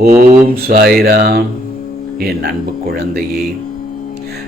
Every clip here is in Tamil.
ஓம் சாய்ராம். என் அன்பு குழந்தையே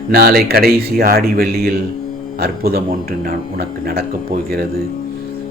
நாளை கடைசி ஆடி வெள்ளியில் அற்புதம் ஒன்று நான் உனக்கு நடக்கப் போகிறது.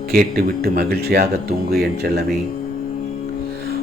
கேட்டுவிட்டு மகிழ்ச்சியாக தூங்கு என் செல்லமே.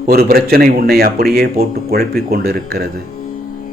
ஒரு பிரச்சனை உன்னை அப்படியே போட்டு குழப்பிக் கொண்டிருக்கிறது.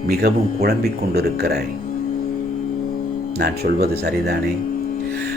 மிகவும் குழம்பிக் கொண்டிருக்கிறாய். நான் சொல்வது சரிதானே?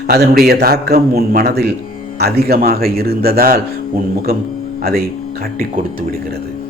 அதனுடைய தாக்கம் உன் மனதில் அதிகமாக இருந்ததால் உன் முகம் அதை காட்டிக் கொடுத்து விடுகிறது.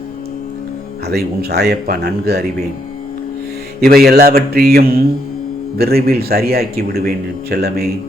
அதை உன் சாயப்பா நன்கு அறிவேன். இவை எல்லாவற்றையும் விரைவில் சரியாக்கி விடுவேன் செல்லமே.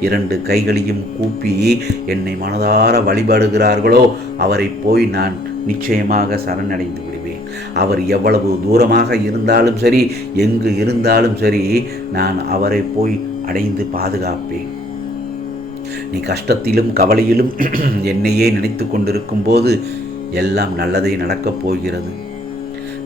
இரண்டு கைகளையும் கூப்பி என்னை மனதார வழிபடுகிறார்களோ அவரை போய் நான் நிச்சயமாக சரணடைந்து விடுவேன். அவர் எவ்வளவு தூரமாக இருந்தாலும் சரி எங்கு இருந்தாலும் சரி நான் அவரை போய் அடைந்து பாதுகாப்பேன். நீ கஷ்டத்திலும் கவலையிலும் என்னையே நினைத்து கொண்டிருக்கும் போது எல்லாம் நல்லதே நடக்கப் போகிறது.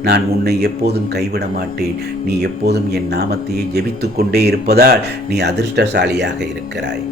நான் உன்னை எப்போதும் கைவிட மாட்டேன். நீ எப்போதும் என் நாமத்தையே ஜெபித்து கொண்டே இருப்பதால் நீ அதிர்ஷ்டசாலியாக இருக்கிறாய்.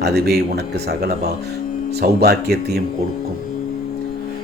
அதுவே உனக்கு சகல சௌபாக்கியத்தையும் கொடுக்கும்.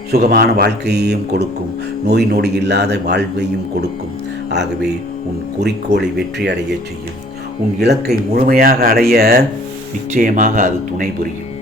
சுகமான வாழ்க்கையையும் கொடுக்கும். நோய் நொடி இல்லாத வாழ்வையும் கொடுக்கும். ஆகவே உன் குறிக்கோளை வெற்றி அடையச் செய்யும். உன் இலக்கை முழுமையாக அடைய நிச்சயமாக அது துணை புரியும்.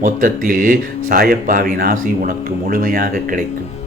மொத்தத்தில் சாயப்பாவின் ஆசி உனக்கு முழுமையாக கிடைக்கும்.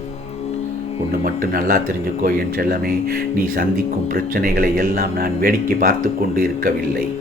ஒன்று மட்டும் நல்லா தெரிஞ்சுக்கோ என் செல்லமே. நீ சந்திக்கும் பிரச்சனைகளை எல்லாம் நான் வேடிக்கை பார்த்து கொண்டு இருக்கவில்லை.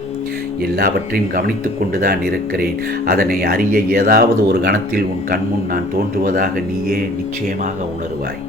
எல்லாவற்றையும் கவனித்து கொண்டுதான் இருக்கிறேன். அதனை அறிய ஏதாவது ஒரு கணத்தில் உன் கண்முன் நான் தோன்றுவதாக நீயே நிச்சயமாக உணருவாய்.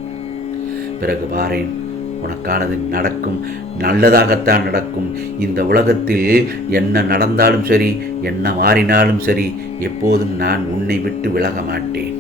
பிறகு பாரேன். உனக்கானது நடக்கும் நல்லதாகத்தான் நடக்கும். இந்த உலகத்தில் என்ன நடந்தாலும் சரி என்ன மாறினாலும் சரி எப்போதும் நான் உன்னை விட்டு விலக மாட்டேன்.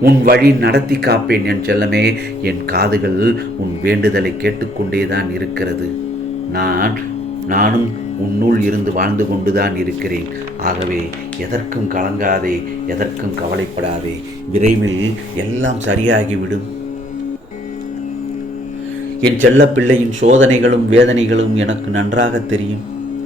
உன் வழி நடத்தி காப்பேன் என் செல்லமே. என் காதுகள் உன் வேண்டுதலை கேட்டுக்கொண்டேதான் இருக்கிறது. நான் நானும் உன்னுள் இருந்து வாழ்ந்து கொண்டுதான் இருக்கிறேன். ஆகவே எதற்கும் கலங்காதே எதற்கும் கவலைப்படாதே. விரைவில் எல்லாம் சரியாகிவிடும். என் செல்லப்பிள்ளையின் சோதனைகளும் வேதனைகளும் எனக்கு நன்றாக தெரியும்.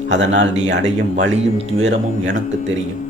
அதனால் நீ அடையும் வழியும் துயரமும் எனக்கு தெரியும்.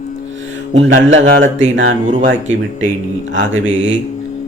உன் நல்ல காலத்தை நான் உருவாக்கி விட்டேன் நீ. ஆகவே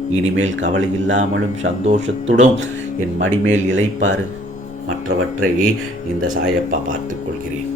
இனிமேல் கவலை இல்லாமலும் சந்தோஷத்துடன் என் மடிமேல் இளைப்பாரு. மற்றவற்றை இந்த சாயப்பா பார்த்துக்கொள்கிறேன்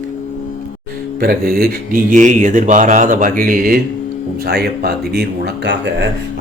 பிறகு நீயே எதிர்பாராத வகையில் உன் சாயப்பா திடீர் உனக்காக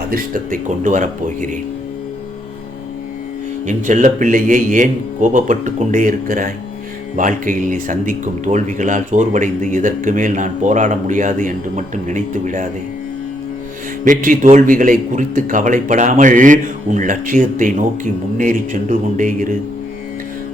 அதிர்ஷ்டத்தை கொண்டு வரப்போகிறேன் என் செல்லப்பிள்ளையே ஏன் கோபப்பட்டு கொண்டே இருக்கிறாய்? வாழ்க்கையில் நீ சந்திக்கும் தோல்விகளால் சோர்வடைந்து இதற்கு மேல் நான் போராட முடியாது என்று மட்டும் நினைத்து விடாதே. வெற்றி தோல்விகளை குறித்து கவலைப்படாமல் உன் லட்சியத்தை நோக்கி முன்னேறி சென்று கொண்டே இரு.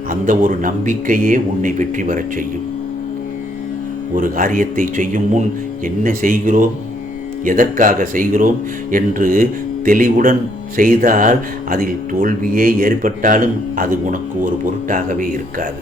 அந்த ஒரு நம்பிக்கையே உன்னை வெற்றி பெறச் செய்யும். ஒரு காரியத்தை செய்யும் முன் என்ன செய்கிறோம்? எதற்காக செய்கிறோம்? என்று தெளிவுடன் செய்தால் அதில் தோல்வியே ஏற்பட்டாலும் அது உனக்கு ஒரு பொருட்டாகவே இருக்காது.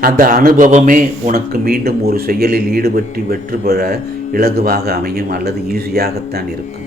அந்த அனுபவமே உனக்கு மீண்டும் ஒரு செயலில் ஈடுபட்டு வெற்றி பெற இலகுவாக அமையும் அல்லது ஈஸியாகத்தான் இருக்கும்.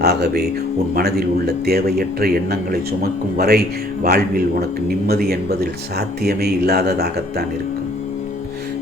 ஆகவே உன் மனதில் உள்ள தேவையற்ற எண்ணங்களை சுமக்கும் வரை வாழ்வில் உனக்கு நிம்மதி என்பதில் சாத்தியமே இல்லாததாகத்தான் இருக்கும்.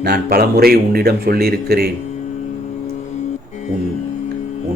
நான் பலமுறை உன்னிடம் சொல்லியிருக்கிறேன். உன் உன்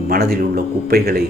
மனதில் உள்ள குப்பைகளை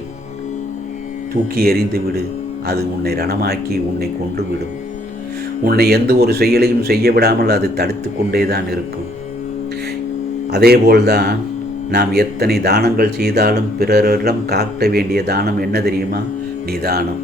தூக்கி எறிந்துவிடு அது உன்னை ரணமாக்கி உன்னை கொன்றுவிடும் உன்னை எந்த ஒரு செயலையும் செய்ய விடாமல் அது தடுத்து கொண்டே தான் இருக்கும். அதேபோல்தான் நாம் எத்தனை தானங்கள் செய்தாலும் பிறரிடம் காட்ட வேண்டிய தானம் என்ன தெரியுமா? நிதானம்.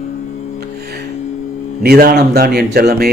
நிதானம்தான் என் செல்லமே.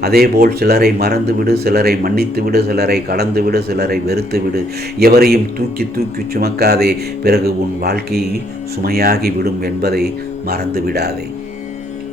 அதேபோல் சிலரை மறந்துவிடு சிலரை மன்னித்துவிடு சிலரை கடந்துவிடு சிலரை வெறுத்துவிடு. எவரையும் தூக்கி தூக்கி சுமக்காதே பிறகு உன் வாழ்க்கை சுமையாகி விடும் என்பதை மறந்து விடாதே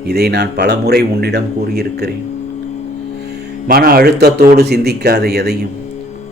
இதை நான் பலமுறை உன்னிடம் கூறியிருக்கிறேன். மன அழுத்தத்தோடு சிந்திக்காத எதையும்.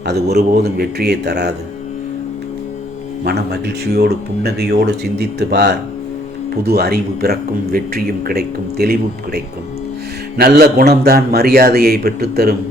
அது ஒருபோதும் வெற்றியை தராது. மன மகிழ்ச்சியோடு புன்னகையோடு சிந்தித்து பார். புது அறிவு பிறக்கும் வெற்றியும் கிடைக்கும் தெளிவும் கிடைக்கும். நல்ல குணம்தான் மரியாதையை பெற்றுத்தரும்.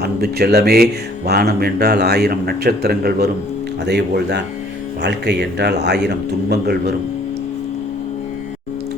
அன்பு செல்லமே வானம் என்றால் ஆயிரம் நட்சத்திரங்கள் வரும். அதேபோல்தான் வாழ்க்கை என்றால் ஆயிரம் துன்பங்கள் வரும்.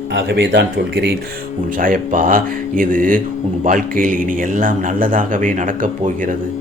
ஆகவே தான் சொல்கிறேன் உன் சாயப்பா இது உன் வாழ்க்கையில் இனி எல்லாம் நல்லதாகவே நடக்கப் போகிறது.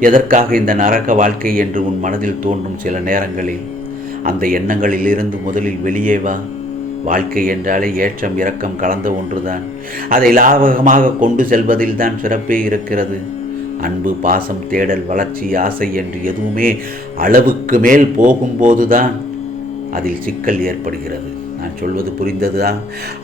எதற்காக இந்த நரக வாழ்க்கை என்று உன் மனதில் தோன்றும் சில நேரங்களில்? அந்த எண்ணங்களிலிருந்து முதலில் வெளியே வா. வாழ்க்கை என்றாலே ஏற்றம் இரக்கம் கலந்த ஒன்றுதான். அதை லாபகமாக கொண்டு செல்வதில் தான் சிறப்பே இருக்கிறது. அன்பு பாசம் தேடல் வளர்ச்சி ஆசை என்று எதுவுமே அளவுக்கு மேல் போகும்போதுதான் அதில் சிக்கல் ஏற்படுகிறது. நான் சொல்வது புரிந்ததா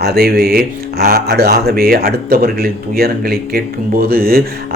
அதைவே அது அடு ஆகவே அடுத்தவர்களின் துயரங்களை கேட்கும்போது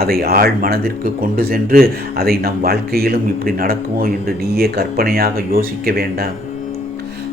அதை ஆழ் மனதிற்கு கொண்டு சென்று அதை நம் வாழ்க்கையிலும் இப்படி நடக்குமோ என்று நீயே கற்பனையாக யோசிக்க வேண்டாம்.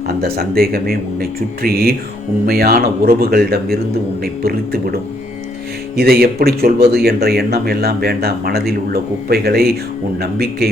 அந்த சந்தேகமே உன்னை சுற்றி உண்மையான உறவுகளிடமிருந்து உன்னை பிரித்துவிடும். இதை எப்படி சொல்வது என்ற எண்ணம் எல்லாம் வேண்டாம். மனதில் உள்ள குப்பைகளை உன் நம்பிக்கை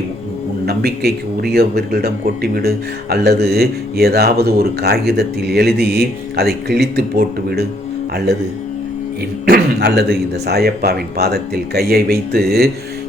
உன் நம்பிக்கைக்கு உரியவர்களிடம் கொட்டிவிடு. அல்லது ஏதாவது ஒரு காகிதத்தில் எழுதி அதை கிழித்து போட்டுவிடு. அல்லது அல்லது இந்த சாயப்பாவின் பாதத்தில் கையை வைத்து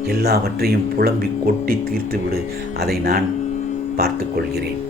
எல்லாவற்றையும் புலம்பி கொட்டி தீர்த்துவிடு. அதை நான் பார்த்துக்கொள்கிறேன்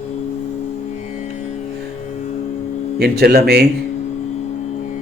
என் செல்லமே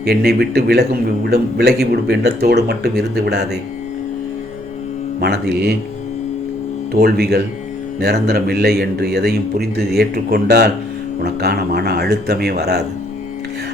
என்னை விட்டு விலகும் விடும் விலகிவிடும் எண்ணத்தோடு மட்டும் இருந்து விடாதே. மனதில் தோல்விகள் நிரந்தரம் இல்லை என்று எதையும் புரிந்து ஏற்றுக்கொண்டால் உனக்கான மன அழுத்தமே வராது.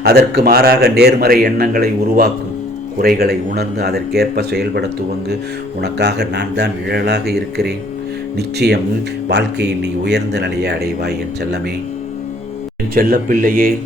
அதற்கு மாறாக நேர்மறை எண்ணங்களை உருவாக்கும் குறைகளை உணர்ந்து அதற்கேற்ப செயல்பட துவங்கு. உனக்காக நான் தான் நிழலாக இருக்கிறேன். நிச்சயம் வாழ்க்கையில் நீ உயர்ந்த நிலையை அடைவாய் என் செல்லமே. என் செல்லப்பிள்ளையே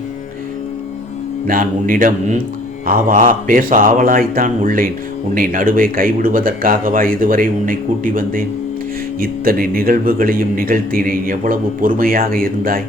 நான் உன்னிடம் ஆவா பேச ஆவலாய்த்தான் உள்ளேன். உன்னை நடுவே கைவிடுவதற்காகவா இதுவரை உன்னை கூட்டி வந்தேன். இத்தனை நிகழ்வுகளையும் நிகழ்த்தினேன் எவ்வளவு பொறுமையாக இருந்தாய்.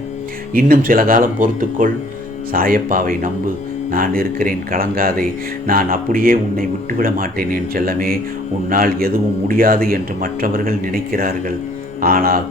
இன்னும் சில காலம் பொறுத்துக்கொள். சாயப்பாவை நம்பு. நான் இருக்கிறேன் கலங்காதே. நான் அப்படியே உன்னை விட்டுவிட மாட்டேன் என் செல்லமே. உன்னால் எதுவும் முடியாது என்று மற்றவர்கள் நினைக்கிறார்கள். ஆனால்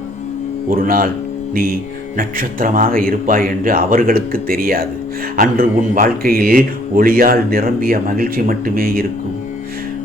ஒரு நாள் நீ நட்சத்திரமாக இருப்பாய் என்று அவர்களுக்கு தெரியாது. அன்று உன் வாழ்க்கையில் ஒளியால் நிரம்பிய மகிழ்ச்சி மட்டுமே இருக்கும்.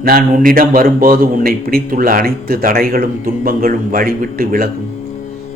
நான் உன்னிடம் வரும்போது உன்னை பிடித்துள்ள அனைத்து தடைகளும் துன்பங்களும் வழிவிட்டு விலகும்.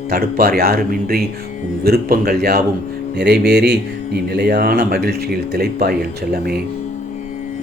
தடுப்பார் யாருமின்றி உன் விருப்பங்கள் யாவும் நிறைவேறி நீ நிலையான மகிழ்ச்சியில் திளைப்பாய் என் செல்லமே.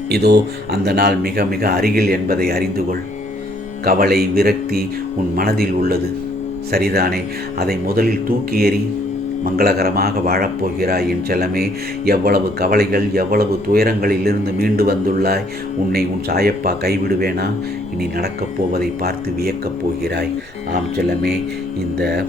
இதோ அந்த நாள் மிக மிக அருகில் என்பதை அறிந்து கொள் கவலை விரக்தி உன் மனதில் உள்ளது. சரிதானே? அதை முதலில் தூக்கி எறி மங்களகரமாக வாழப்போகிறாய் என் செல்லமே. எவ்வளவு கவலைகள் எவ்வளவு துயரங்களிலிருந்து மீண்டு வந்துள்ளாய். உன்னை உன் சாயப்பா கைவிடுவேனா? இனி நடக்கப் போவதை பார்த்து வியக்கப் போகிறாய். ஆம் செல்லமே இந்த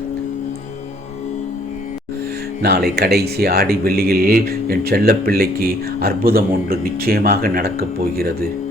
நாளை கடைசி ஆடி வெள்ளியில் என் செல்லப்பிள்ளைக்கு அற்புதம் ஒன்று நிச்சயமாக நடக்கப் போகிறது.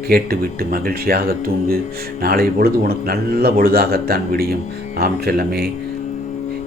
கேட்டுவிட்டு மகிழ்ச்சியாக தூங்கு. நாளை பொழுது உனக்கு நல்ல பொழுதாகத்தான் விடியும். ஆம் செல்லமே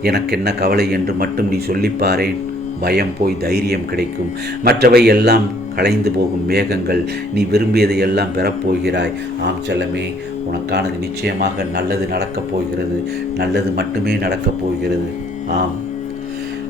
எனக்கு என்ன கவலை என்று மட்டும் நீ சொல்லிப்பாரேன் பயம் போய் தைரியம் கிடைக்கும். மற்றவை எல்லாம் கலைந்து போகும் மேகங்கள். நீ விரும்பியதை எல்லாம் பெறப்போகிறாய். ஆம் செல்லமே உனக்கானது நிச்சயமாக நல்லது நடக்கப் போகிறது. நல்லது மட்டுமே நடக்கப் போகிறது. ஆம்.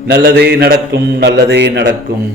நல்லதே நடக்கும் நல்லதே நடக்கும்.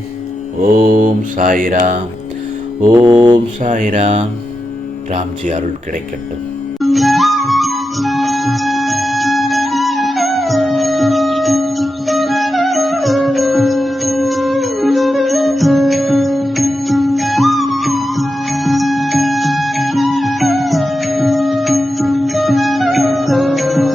ஓம் சாய்ராம். ஓம் சாய்ராம் ராம்ஜி அருள் கிடைக்கட்டும்